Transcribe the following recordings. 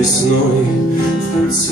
весной в конце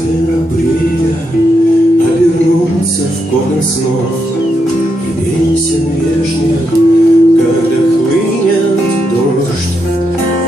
в кокон снов. И песен вежных, когда хлынет дождь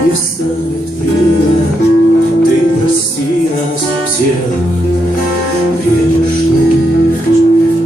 И встанет время, ты прости нас всех Грешных,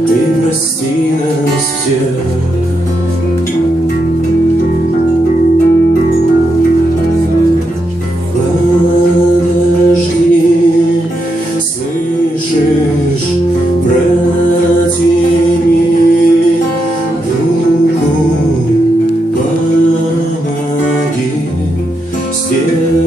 ты прости нас всех. Подожди, слышишь,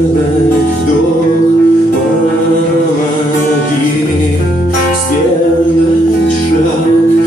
сделать вдох, помоги сделать шаг,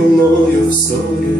волною в ссоре,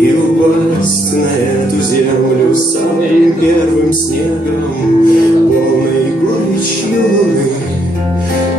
И упасть на эту землю самым первым снегом, Полной горечью луны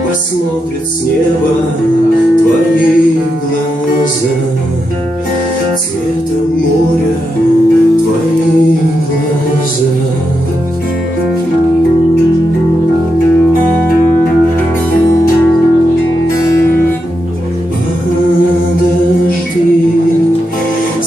посмотрят с неба твои глаза, Цветом моря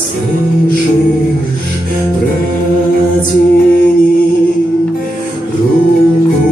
слышишь, протяни руку,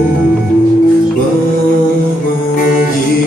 помоги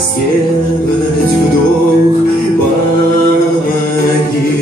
сделать вдох, помоги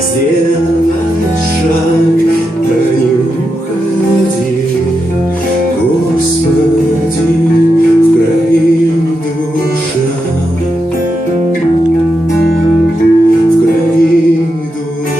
сделать шаг, да не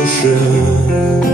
深